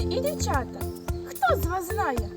хлопці і дівчата, хто з вас знає,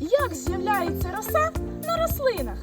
як з'являється роса на рослинах?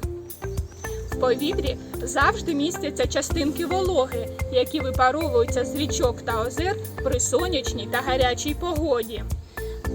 В повітрі завжди містяться частинки вологи, які випаровуються з річок та озер при сонячній та гарячій погоді.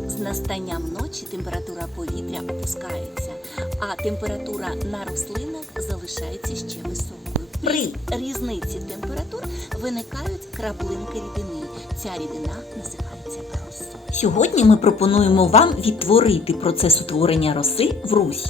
З настанням ночі температура повітря опускається, а температура на рослинах залишається ще високою. При різниці температур виникають краплинки рідини. Ця рідина називається росою. Сьогодні ми пропонуємо вам відтворити процес утворення роси в русі.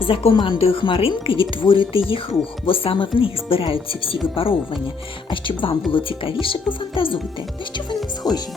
За командою хмаринки відтворюйте їх рух, бо саме в них збираються всі випаровування. А щоб вам було цікавіше, пофантазуйте, на що вони схожі.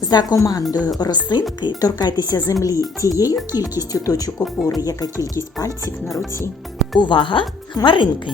За командою росинки торкайтеся землі тією кількістю точок опори, яка кількість пальців на руці. Увага! Хмаринки!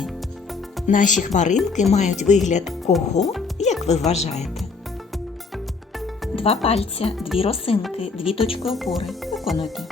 Наші хмаринки мають вигляд кого, ви вважаєте? Два пальця, дві росинки, дві точки опори. Виконуйте.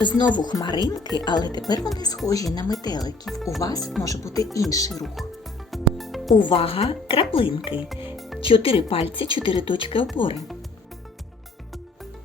Знову хмаринки, але тепер вони схожі на метеликів. У вас може бути інший рух. Увага! Краплинки. Чотири пальці, чотири точки опори.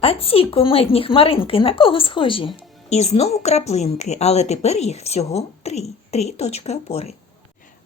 А ці комедні хмаринки на кого схожі? І знову краплинки, але тепер їх всього три. Три точки опори.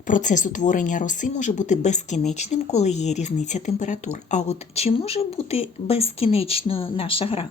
Процес утворення роси може бути безкінечним, коли є різниця температур. А от чи може бути безкінечною наша гра?